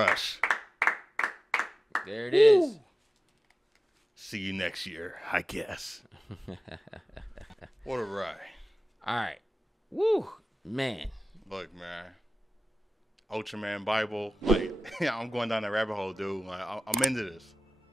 Rush. There it is. See you next year, I guess. what a ride. All right. Woo, man. Look, man. Ultraman Bible, like I'm going down that rabbit hole, dude. Like I- I'm into this.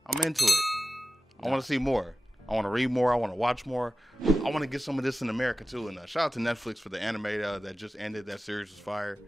I'm into it. I want to see more. I want to read more. I want to watch more. I want to get some of this in America too. And uh, shout out to Netflix for the anime uh, that just ended. That series was fire.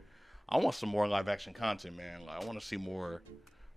I want some more live action content, man. Like, I want to see more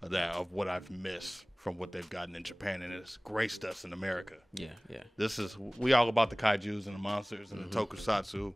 of that of what I've missed from what they've gotten in Japan and it's graced us in America. Yeah, yeah. This is we all about the kaiju's and the monsters and the tokusatsu.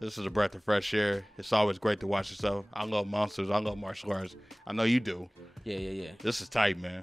This is a breath of fresh air. It's always great to watch yourself. I love monsters. I love martial arts. I know you do. Yeah, yeah, yeah. This is tight, man.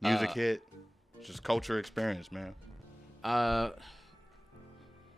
Music Uh, hit. Just culture experience, man. Uh,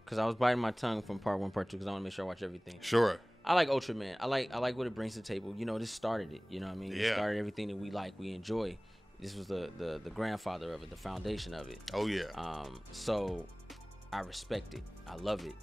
cause I was biting my tongue from part one, part two, cause I want to make sure I watch everything. Sure. I like Ultraman. I like I like what it brings to the table. You know, this started it. You know what I mean? It started everything that we like, we enjoy. This was the the the grandfather of it, the foundation of it. Oh yeah. Um, so I respect it. I love it.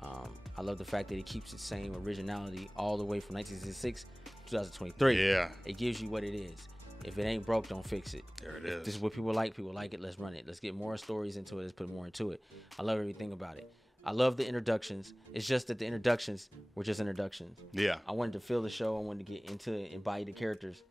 Um, I love the fact that it keeps its same originality all the way from 1966 to 2023. Yeah. It gives you what it is. If it ain't broke, don't fix it. There it is. If. This is what people like. People like it. Let's run it. Let's get more stories into it. Let's put more into it. I love everything about it. I love the introductions. It's just that the introductions were just introductions. Yeah. I wanted to feel the show. I wanted to get into it, embody the characters.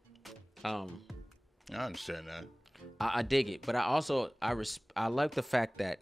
Um, I understand that. I, I dig it, but I also I res- I like the fact that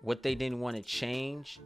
what they didn't want to change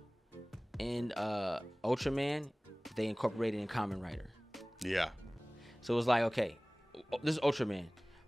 in uh Ultraman, they incorporated in Kamen Rider. Yeah. So it was like, okay, this is Ultraman,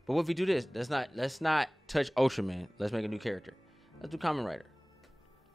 but what if we do this? Let's not let's not touch Ultraman. Let's make a new character. Let's do Kamen Rider.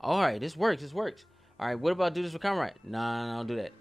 All right, this works. This works. All right, what about do this with Kamen Rider? Nah, nah, don't do that.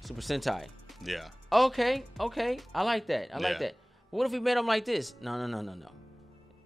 Super Sentai. Yeah. Okay, okay, I like that. I like Yeah. that. What if we made them like this? No, no, no, no, no.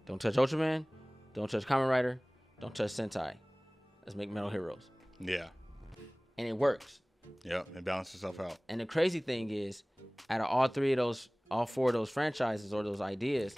Don't touch Ultraman. Don't touch Kamen Rider. Don't touch Sentai. Let's make Metal Heroes, Yeah. and it works. Yep. It balances itself out. And the crazy thing is, out of all three of those, all four of those franchises or those ideas,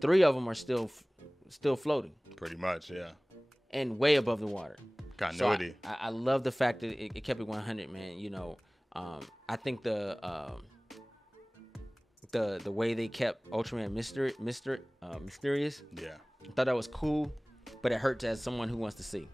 three of them are still, still floating Pretty much. Yeah. And way above the water. So I, Continuity. I, love the fact that it, it kept it 100, man. You know, um, I think the um, the the way they kept Ultraman mystery, myster, uh, mysterious, yeah. I thought that was cool, but it hurts as someone who wants to see. You know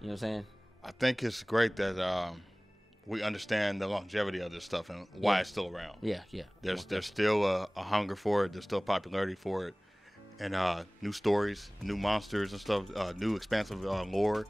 what I'm saying? I think it's great that um, we understand the longevity of this stuff and why Yeah. it's still around. Yeah, yeah. There's there's still a, a hunger for it. There's still popularity for it, and uh, new stories, new monsters and stuff, uh, new expansive uh, lore.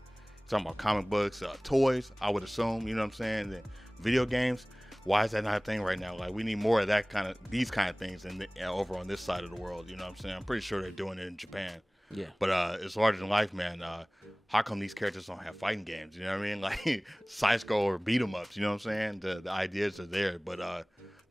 Talking about comic books, uh, toys. I would assume, you know what I'm saying. The video games. Why is that not a thing right now? Like we need more of that kind of these kind of things in the, uh, over on this side of the world. You know what I'm saying? I'm pretty sure they're doing it in Japan. Yeah. But uh, it's larger than life, man. Uh, how come these characters don't have fighting games? You know what I mean? Like side scroll or beat 'em ups. You know what I'm saying? The the ideas are there, but uh,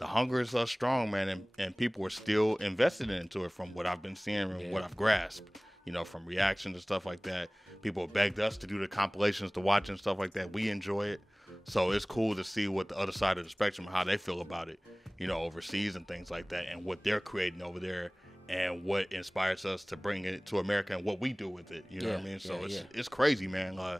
the hunger is uh, strong, man, and, and people are still invested into it from what I've been seeing and what I've grasped. You know, from reactions and stuff like that. People begged us to do the compilations to watch and stuff like that. We enjoy it, so it's cool to see what the other side of the spectrum, how they feel about it. You know, overseas and things like that, and what they're creating over there, and what inspires us to bring it to America and what we do with it. You know what I mean? So yeah, it's yeah. it's crazy, man. Uh,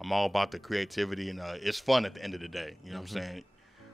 I'm all about the creativity and uh, it's fun at the end of the day. You know Mm-hmm. what I'm saying?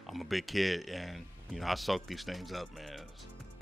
I'm a big kid and you know I soak these things up, man.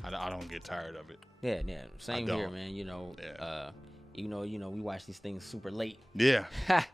I, I don't get tired of it. Yeah, yeah. Same here, man. You know, Yeah. uh, you know, you know, we watch these things super late. Yeah,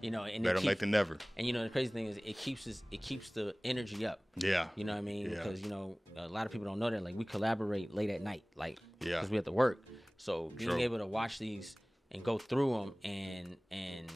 you know, and better keep- late than never. And you know, the crazy thing is, it keeps us, it keeps the energy up. Yeah, You know what I mean? Yeah. Because you know, a lot of people don't know that. Like we collaborate late at night, like Yeah. because we have to work. So being True. able to watch these and go through them and and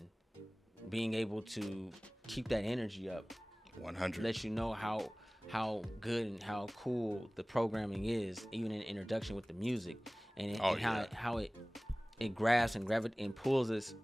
being able to keep that energy up 100. lets you know how how good and how cool the programming is, even in introduction with the music, and, it, Oh, and how it, how it it grabs and gravit and pulls us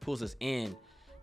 pulls us in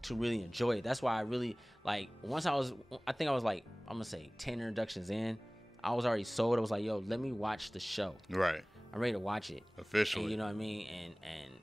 to really enjoy it. That's why I really like once I was I think I was like I'm gonna say ten introductions in, I was already sold. I was like, yo, let me watch the show. Right, I'm ready to watch it. officially. And you know what I mean? And and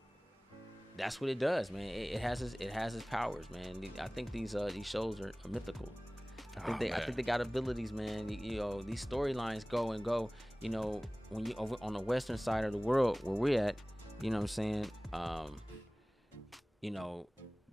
that's what it does, man. It, it has its it has its powers, man. I think these uh these shows are mythical. I think Oh, they I think they got abilities, man. You, you know, these storylines go and go. You know, when you over on the western side of the world where we're at, you know what I'm saying? Um, you know,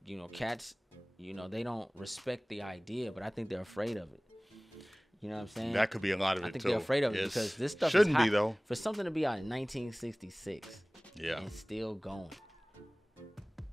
you know, cats, you know, they don't respect the idea, but I think they're afraid of it. You know what I'm saying? that could be a lot of I it I think too. they're afraid of it because this stuff shouldn't be though. For something to be out in 1966 Yeah, and still going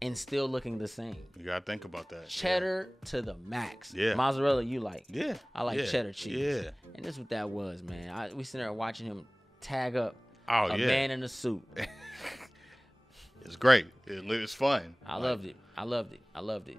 and still looking the same. you gotta think about that. Cheddar to the max. Yeah. Mozzarella, you like. Yeah, I like yeah, cheddar cheese. Yeah. And this is what that was, man. I, we sitting there watching him tag up Oh a yeah, man in a suit. it's great. It, it's fun. I Like, loved it. I loved it. I loved it.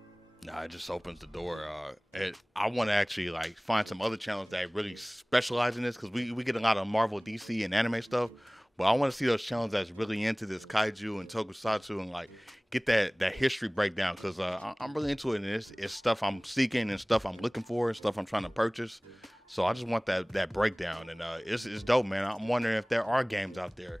Nah, it just opens the door. Uh, and I want to actually like find some other channels that really specialize in this because we, we get a lot of Marvel, DC, and anime stuff. But I want to see those channels that's really into this kaiju and tokusatsu and like get that that history breakdown because uh, I'm really into it and it's, it's stuff I'm seeking and stuff I'm looking for and stuff I'm trying to purchase. So I just want that that breakdown and uh, it's it's dope, man. I'm wondering if there are games out there.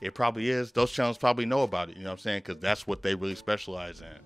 It probably is. Those channels probably know about it. You know what I'm saying? Because that's what they really specialize in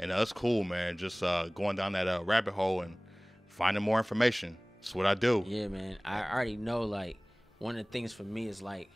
and that's cool, man. Just uh, going down that uh, rabbit hole and finding more information. That's what I do. Yeah, man. I already know like one of the things for me is like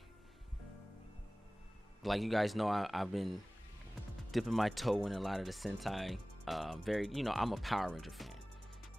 like you guys know I, I've been dipping my toe in a lot of the Sentai. Uh, very you know, I'm a Power Ranger fan.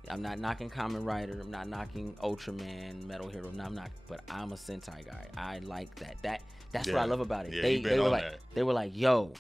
I'm not knocking Kamen Rider, I'm not knocking Ultraman, Metal Hero, no, I'm not but I'm a Sentai guy. I like that. That that's what I love about it. Yeah, they they were like that. they were like, yo,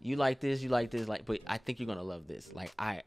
you like this, you like this, like but I think you're gonna love this. Like I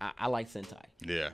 I, I like Sentai. Yeah,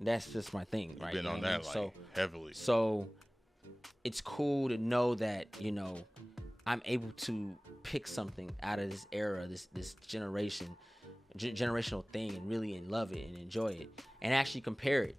That's just my thing, right? been You know on I that mean? like so heavily. so it's cool to know that, you know, I'm able to pick something out of this era, this this generation, ge- generational thing and really and love it and enjoy it and actually compare it.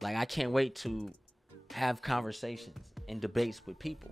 Like I can't wait to have conversations and debates with people,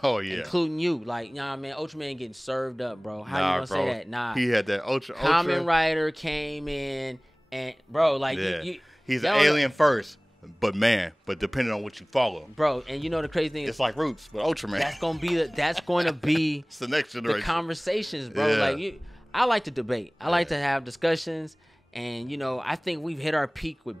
Oh yeah, including you. Like, nah, man, Ultraman getting served up, bro. How nah, you gonna bro. say that? Nah, He had that ultra. Kamen ultra Rider came in and bro, like Yeah. you, you He's an alien first, but man, but depending on what you follow, bro. And you know the crazy thing is it's like Roots, but Ultraman. that's gonna be the that's going to be it's the next the generation. conversations, bro. Yeah. Like you, I like to debate. I like to have discussions, and you know, I think we've hit our peak with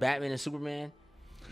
Batman and Superman.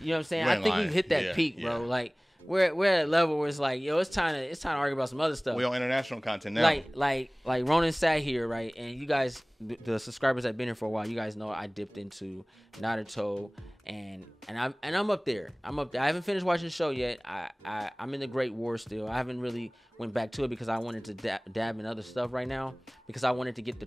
You know what I'm saying? I think lying. we've hit that Yeah, peak, bro. yeah. Like we're we're at a level where it's like, yo, it's time to it's time to argue about some other stuff. we on international content now. Like like like Ronan sat here, right? And you guys, the, the subscribers that have been here for a while, you guys know I dipped into Naruto, and and I'm and I'm up there. I'm up there. I haven't finished watching the show yet. I, I I'm in the Great War still. I haven't really went back to it because I wanted to da- dab in other stuff right now because I wanted to get the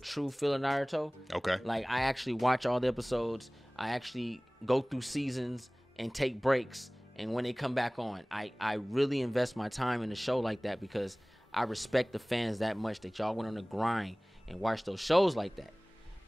true feel of Naruto. okay, Like I actually watch all the episodes. I actually go through seasons and take breaks. And when they come back on, I I really invest my time in the show like that because I respect the fans that much that y'all went on the grind and watch those shows like that.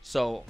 So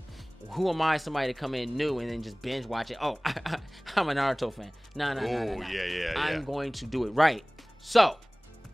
who am I, somebody to come in new and then just binge watch it? Oh, I'm a Naruto fan. No, no, no, no, yeah, yeah, I'm yeah. going to do it right. So,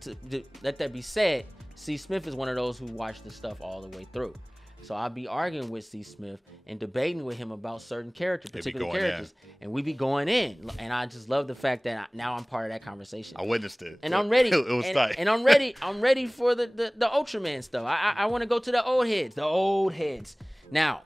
to, to let that be said, C. Smith is one of those who watch the stuff all the way through. So I'll be arguing with C. Smith and debating with him about certain characters, particular going in. characters, and we'd be going in. And I just love the fact that I, now I'm part of that conversation I witnessed it, and I'm ready. it was and, tight. and I'm ready. I'm ready for the the, the Ultraman stuff. I I, I want to go to the old heads, the old heads. Now,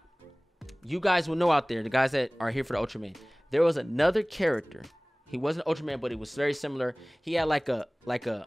you guys will know out there, the guys that are here for the Ultraman. There was another character. He wasn't Ultraman, but it was very similar. He had like a like a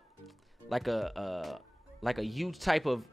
like a uh, like a huge type of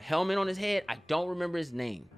helmet on his head. I don't remember his name,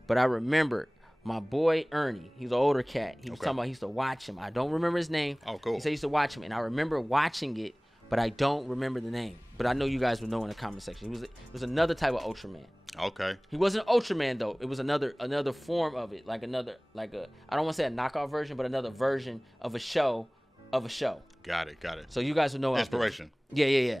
but I remember my boy Ernie. He's an older cat. He was Okay. talking about he used to watch him. I don't remember his name. Oh, cool. He said he used to watch him, and I remember watching it, but I don't remember the name. But I know you guys will know in the comment section. He was it was another type of Ultraman. okay, He wasn't Ultraman though. It was another another form of it, like another like a I don't want to say a knockout version, but another version of a show of a show. got it, got it. So you guys will know Inspiration. Yeah, yeah, yeah.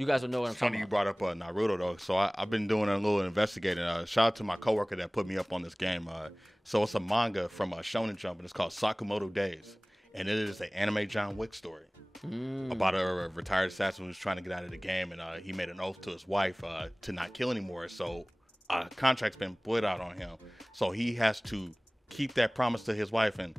You guys will know what I'm Funny talking you about. brought up uh, Naruto though. So I, I've been doing a little investigating. Uh, shout out to my coworker that put me up on this game. Uh, so it's a manga from uh, Shonen Jump, and it's called Sakamoto Days, and it is an anime John Wick story Mm. about a retired assassin who's trying to get out of the game, and uh, he made an oath to his wife uh, to not kill anymore. So a contract's been put out on him, so he has to keep that promise to his wife and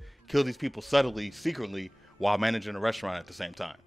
kill these people subtly, secretly, while managing a restaurant at the same time.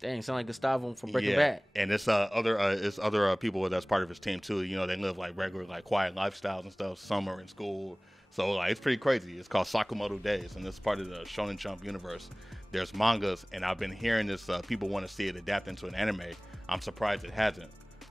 Dang, sound like Gustavo from Breaking yeah. Bad. And it's uh other uh it's other uh, people that's part of his team too. You know, they live like regular like quiet lifestyles and stuff. Some are in school, so like it's pretty crazy. It's called Sakamoto Days, and it's part of the Shonen Jump universe. There's mangas, and I've been hearing this. Uh, people want to see it adapt into an anime. I'm surprised it hasn't.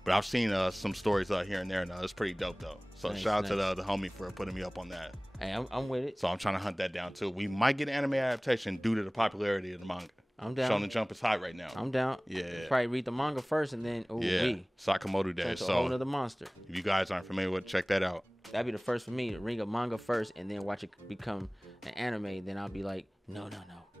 But I've seen uh, some stories uh, here and there, and uh, it's pretty dope though. So Nice, shout out to the, the homie for putting me up on that. Hey, I'm, I'm with it. So I'm trying to hunt that down too. We might get an anime adaptation due to the popularity of the manga. I'm down. Shonen Jump is hot right now. I'm down. Yeah. Probably read the manga first and then ooh yeah, wee. Sakamoto. That's a So whole nother monster. if you guys aren't familiar with, check that out. That'd be the first for me to read a manga first and then watch it become an anime. Then I'll be like, no, no, no.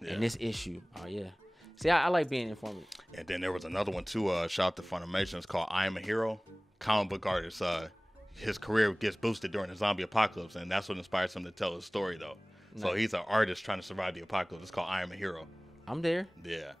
Yeah. And this issue, oh yeah. See, I, I like being informative. And then there was another one too. Uh, shout out to Funimation. It's called I Am a Hero. Comic book artist. Uh, his career gets boosted during the zombie apocalypse, and that's what inspires him to tell his story, though. So he's an artist trying to survive the apocalypse. It's called I Am a Hero. I'm there. Yeah.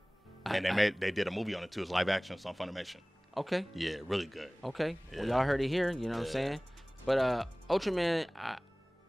And they I- made they did a movie on it too. It's live action. It's on Funimation. Okay. Yeah, really good. Okay. Well, y'all heard it here. You know what I'm saying? But uh, Ultraman I,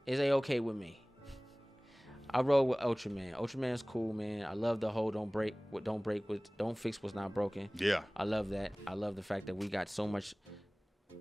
is a okay with me. I roll with Ultraman. Ultraman's cool, man. I love the whole don't break what don't break what don't fix what's not broken. Yeah. I love that. I love the fact that we got so much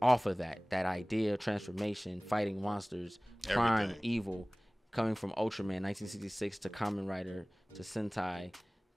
off of that. That idea of transformation, fighting monsters, crime, Everything. evil, coming from Ultraman 1966 to Kamen Rider to Sentai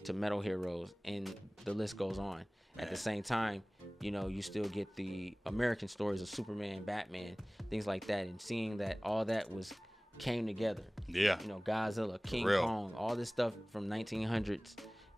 to Metal Heroes, and the list goes on. At the same time, you know, you still get the American stories of Superman, Batman, things like that, and seeing that all that was came together. Yeah. You know, Godzilla, King. Kong, all this stuff from 1900s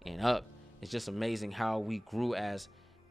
and up. It's just amazing how we grew as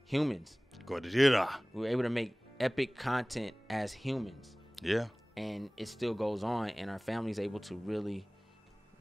humans. Gojira. We were able to make epic content as humans, Yeah. and it still goes on, and our family's able to really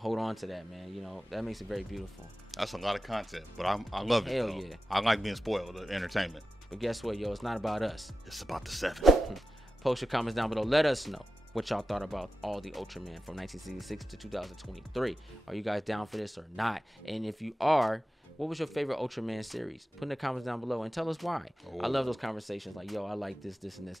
hold on to that, man. You know, that makes it very beautiful. That's a lot of content, but I'm, I love it. Hell yeah. I like being spoiled with entertainment. But guess what, yo? It's not about us. It's about the seven. Post your comments down below. Let us know what y'all thought about all the Ultraman from 1966 to 2023. Are you guys down for this or not? And if you are, what was your favorite Ultraman series? Put in the comments down below and tell us why. I love oh. those conversations. Like, yo, I like this, this, and this.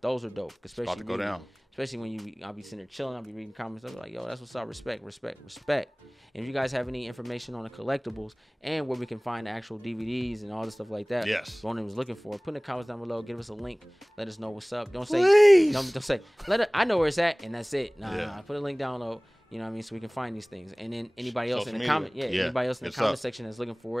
Those are dope. Especially about to go down. Especially when you, I'll be sitting there chilling. I'll be reading comments. I'll be like, yo, that's what's up. Respect, respect, respect. And if you guys have any information on the collectibles and where we can find the actual DVDs and all the stuff like that, Yes. Ronan was looking for, put in the comments down below. Give us a link. Let us know what's up. Don't say, Please. don't, don't say, let it. I know where it's at, and that's it. Nah, Yeah. nah, put a link down low. You know what I mean? So we can find these things. And then anybody else Social in the media. comment, yeah, Yeah. anybody else in the It's comment up. section that's looking for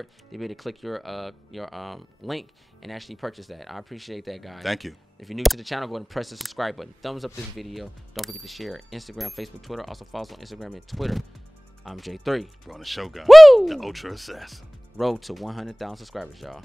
it, they'll be able to click your uh your um link and actually purchase that. I appreciate that, guys. Thank you. If you're new to the channel, go ahead and press the subscribe button. Thumbs up this video. Don't forget to share. Instagram, Facebook, Twitter. Also follow us on Instagram and Twitter. I'm Jay-3. We're on the Shogun. Woo! The Ultra Assassin. Road to 100,000 subscribers, y'all.